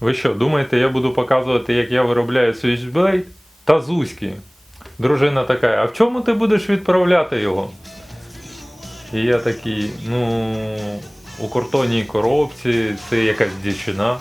Ви що, думаєте, я буду показувати, як я виробляю Switchblade? Та зузьки. Дружина така, а в чому ти будеш відправляти його? І я такий, ну, у картонній коробці, це якась дівчина.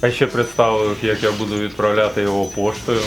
А ще представив, як я буду відправляти його поштою.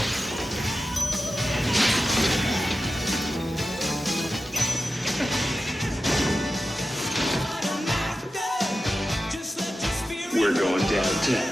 Downtown.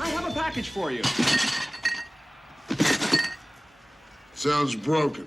I have a package for you. Sounds broken.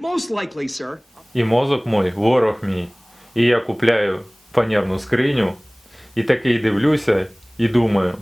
Most likely, sir. І мозок мой, ворог мій. І я купляю фанерну скриню, і такий дивлюся і думаю,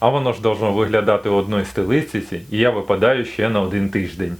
а воно ж должно виглядати у одній стилистиці, і я випадаю ще на один тиждень.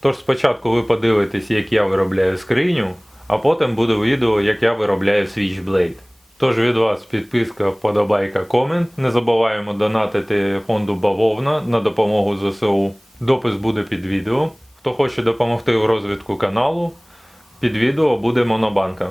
Тож спочатку ви подивитесь, як я виробляю скриню, а потім буде відео, як я виробляю Switchblade. Тож від вас підписка, вподобайка, комент. Не забуваємо донатити фонду Бавовна на допомогу ЗСУ. Допис буде під відео. Хто хоче допомогти в розвитку каналу, під відео буде монобанка.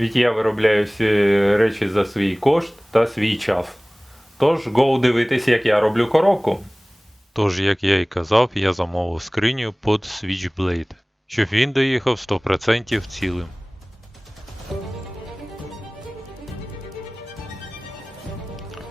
Ведь я виробляю всі речі за свій кошт та свій час. Тож, гоу дивитись, як я роблю коробку. Тож, як я і казав, я замовив скриню під Switchblade, щоб він доїхав 100% цілим.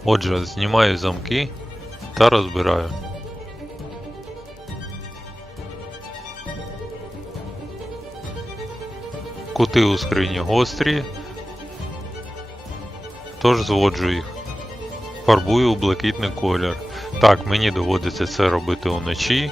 Отже, знімаю замки та розбираю. Кути у скрині гострі, тож зводжу їх. Фарбую у блакитний колір. Так, мені доводиться це робити уночі,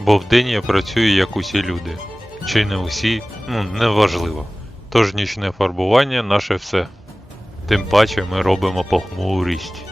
бо вдень я працюю як усі люди. Чи не усі, ну неважливо. Тож нічне фарбування наше все. Тим паче ми робимо похмурість.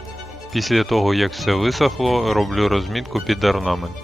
Після того, як все висохло, роблю розмітку під орнамент.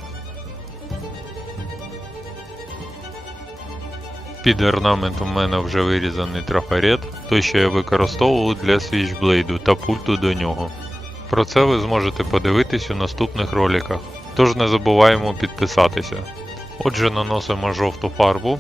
Під орнамент у мене вже вирізаний трафарет, той, що я використовував для свічблейду та пульту до нього. Про це ви зможете подивитись у наступних роликах, тож не забуваємо підписатися. Отже, наносимо жовту фарбу.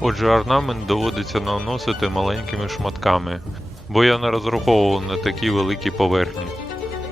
Отже, орнамент доводиться наносити маленькими шматками, бо я не розраховував на такі великі поверхні.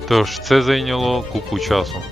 Тож це зайняло купу часу.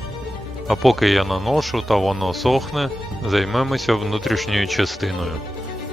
А поки я наношу та воно сохне, займемося внутрішньою частиною.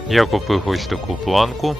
Я купив ось таку планку,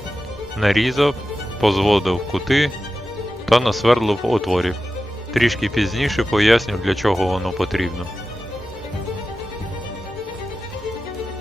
нарізав, позводив кути та насвердлив отворів. Трішки пізніше поясню, для чого воно потрібно.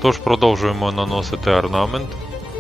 Тож продовжуємо наносити орнамент.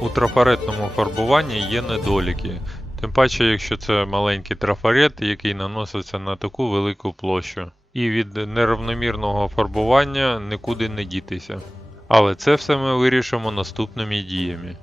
У трафаретному фарбуванні є недоліки. Тим паче, якщо це маленький трафарет, який наноситься на таку велику площу. І від неравномірного фарбування нікуди не дітися. Але це все ми вирішимо наступними діями.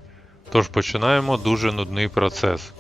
Тож починаємо дуже нудний процес.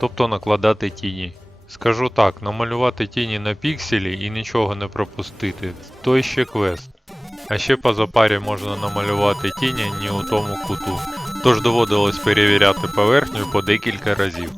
Тобто накладати тіні. Скажу так, намалювати тіні на пікселі і нічого не пропустити, то ще квест. А ще по запарі можна намалювати тіні не у тому куту. Тож доводилось перевіряти поверхню по декілька разів.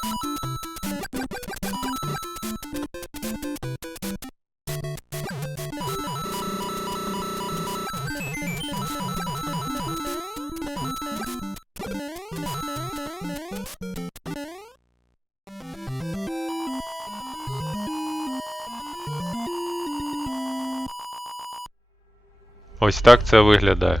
Ось так це виглядає.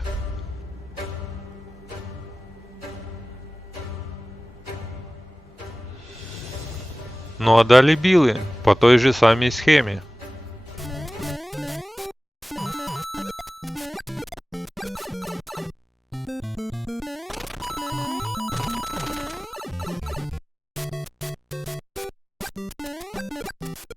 Ну а далі білий по той же самій схемі.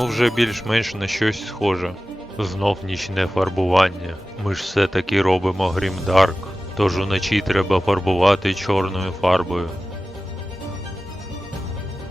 Ну, вже більш-менш на щось схоже. Знов нічне фарбування. Ми ж все-таки робимо грімдарк, тож уночі треба фарбувати чорною фарбою.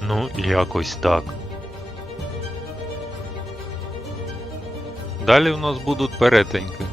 Ну, якось так. Далі в нас будуть перетиньки.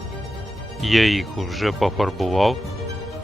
Я їх вже пофарбував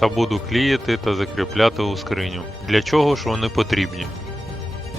та буду клеїти та закріпляти у скриню. Для чого ж вони потрібні?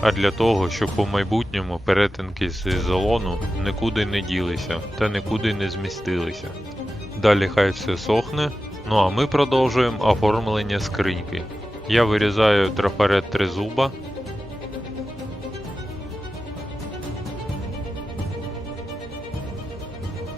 А для того, щоб у майбутньому перетинки з ізолону нікуди не ділися та нікуди не змістилися. Далі хай все сохне. Ну а ми продовжуємо оформлення скриньки. Я вирізаю трафарет тризуба.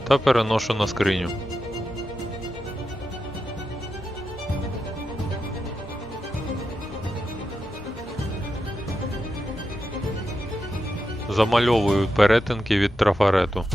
Та переношу на скриню. Замальовую перетинки від трафарету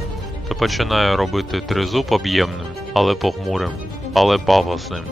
та починаю робити тризуб об'ємним, але похмурим, але пафосним,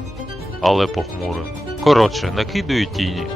але похмурим. Коротше, накидаю тіні.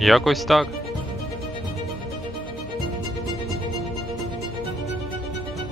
Якось так.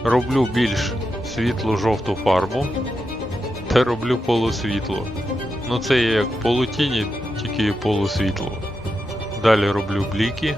Роблю більш світлу жовту фарбу та роблю полусвітло. Ну це є як полутіні, тільки полусвітло. Далі роблю бліки.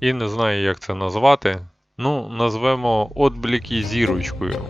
І не знаю, як це назвати. Ну, назвемо отбліки зірочкою.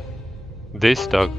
Десь так.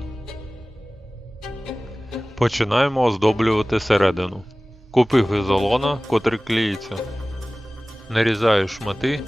Починаємо оздоблювати середину. Купив ізолона, котрий клеїться. Нарізаю шмати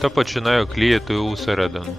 та починаю клеїти усередину.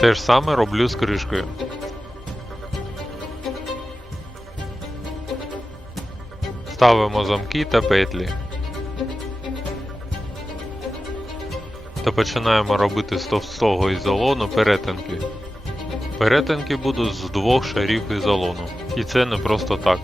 Те ж саме роблю з кришкою. Ставимо замки та петлі. Та починаємо робити з товстого ізолону перетинки. Перетинки будуть з двох шарів ізолону. І це не просто так.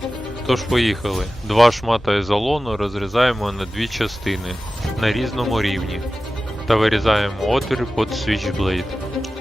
Тож поїхали. Два шмата ізолону розрізаємо на дві частини на різному рівні. Та вирізаємо отвір під Switchblade.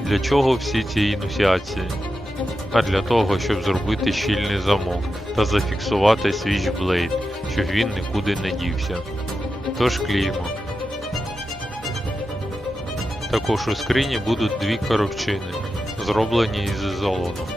Для чого всі ці інусіації? А для того, щоб зробити щільний замок та зафіксувати Switchblade, щоб він нікуди не дівся. Тож клеїмо. Також у скрині будуть дві коробчини, зроблені із ізолону.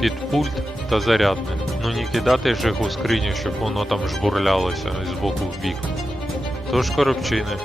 Під пульт та зарядне. Ну не кидати ж їх у скриню, щоб воно там жбурлялося з боку в бік. Тож коробчини.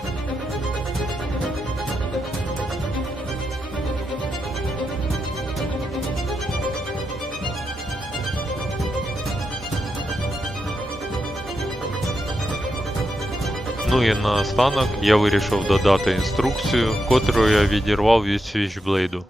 Ну і наостанок я вирішив додати інструкцію, котру я відірвав від Switchblade.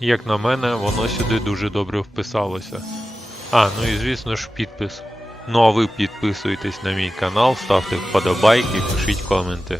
Як на мене, воно сюди дуже добре вписалося. А, ну і звісно ж підпис. Ну а ви підписуйтесь на мій канал, ставте вподобайки, пишіть коменти.